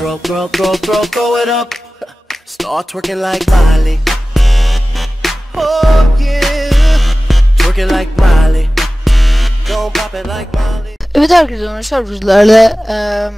Throw, throw, throw, throw, throw it up. Start twerking like Miley. Oh yeah. Twerking like Miley. Don't pop it like Miley. Evet herkese merhaba bizlerle eee,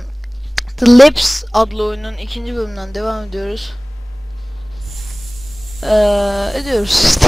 The Lips adlı oyunun ikinci bölümünden devam ediyoruz. Eee ediyoruz işte.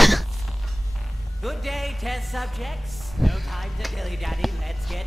Good day, test subjects. No time to dilly-dally, let's get.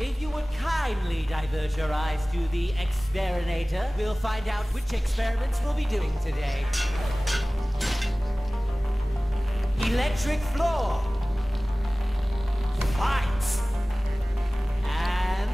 If you would kindly divert your eyes to the experinator, we'll find out which experiments we'll be doing today. Electric floor. Fight. And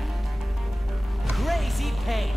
crazy paint.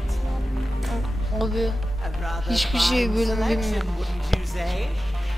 Abi A rather Hiçbir şey bölüm bilmiyorum. wouldn't you say?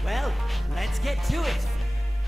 Well, let's get to it.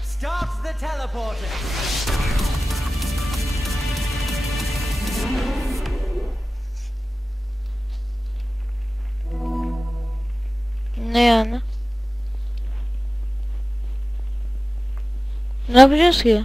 Start the teleporter. Ne yapacağız ki?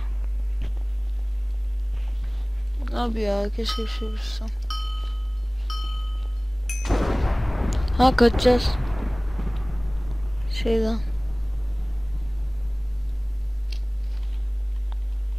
Abi ya keşke bir şey bilsem. Ha kaçacağız. Şeyden.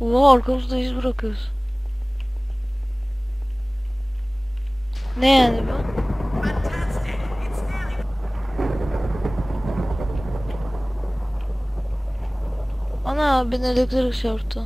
Oha arkamızda iz bırakıyoruz. Ne yani bu? Ana beni elektrik çarptı.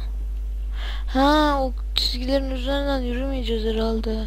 Ha o çizgilerin üzerinden yürümeyeceğiz herhalde.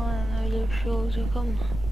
Aynen öyle bir şey olacak ama.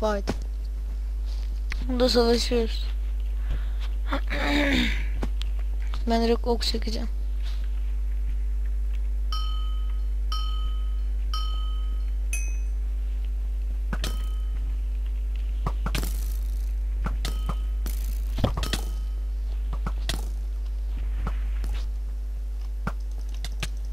Fight. Bunda savaşıyoruz. ben direkt ok çekeceğim.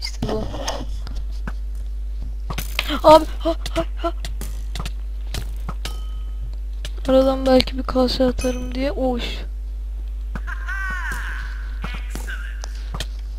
İşte bu. Abi. Aradan belki bir kase atarım diye oş.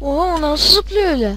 Oha nasıl zıplıyor öyle?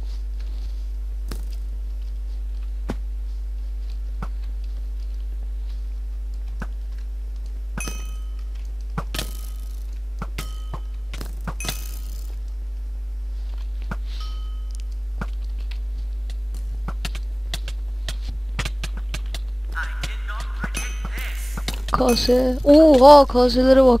Kase. Oha kaselere bak.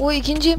O ikinci.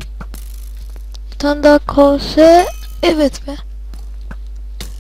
Bir tane daha kase. Evet be.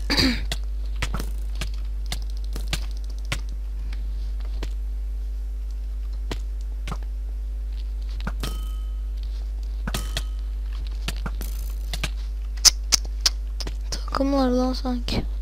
Takımlar lan sanki.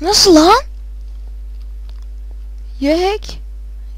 Nasıl lan? Ya hack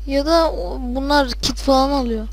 ya da bunlar kit falan alıyor.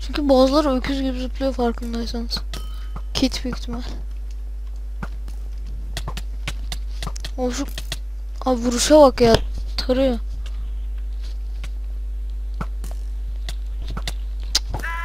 Çünkü bazıları öküz gibi zıplıyor farkındaysanız. Kit büyük ihtimal. O şu Abi vuruşa bak ya tarıyor.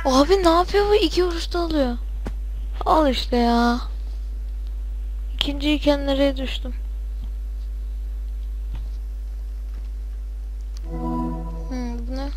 Abi ne yapıyor bu? İki vuruşta alıyor. Al işte ya. İkinciyken nereye düştüm?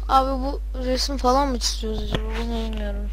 Abi bu resim falan mı çiziyoruz acaba? Bunu bilmiyorum.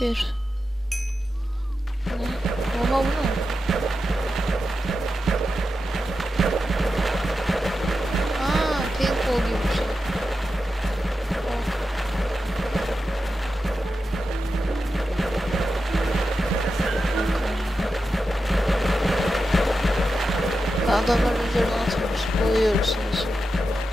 Bir.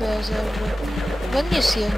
Beyaz Ben niye siyahım.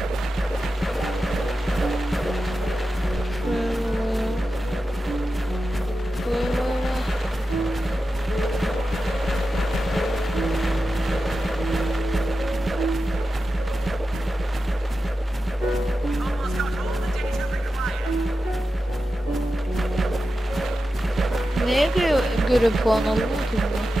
Neye göre, göre puan alınıyor ki bunda?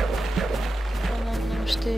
что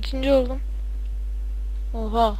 Kaçıncı oldum? Oha.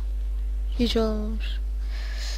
Hiç olmamış.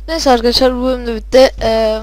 Neyse arkadaşlar bu bölüm de bitti. Ee,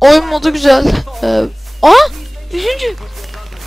oyun modu güzel. Ee, aa! Üçüncü.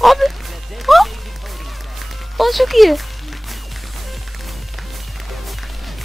Abi. Aa! Aa çok iyi.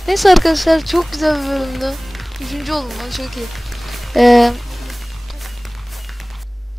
Neyse arkadaşlar çok güzel bir bölümdü. Üçüncü oldum lan çok iyi. Ee,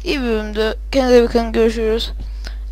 iyi bir bölümdü. Kendinize bakın görüşürüz.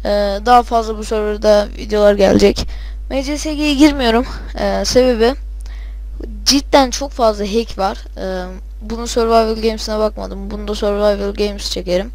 Ee, daha fazla bu serverda videolar gelecek. MCSG'ye girmiyorum. Ee, sebebi cidden çok fazla hack var. Ee, bunun survival games'ine bakmadım. Bunda survival games çekerim.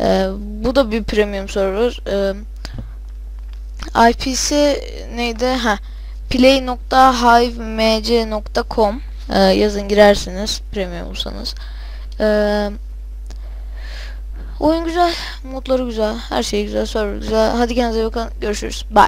Ee, bu da bir premium server. Ee, IP'si neydi? Ha. play.hivemc.com ee, yazın girersiniz premiumsanız. Ee, oyun güzel, modları güzel, her şey güzel, server güzel. Hadi kendinize bakın. Görüşürüz. Bye.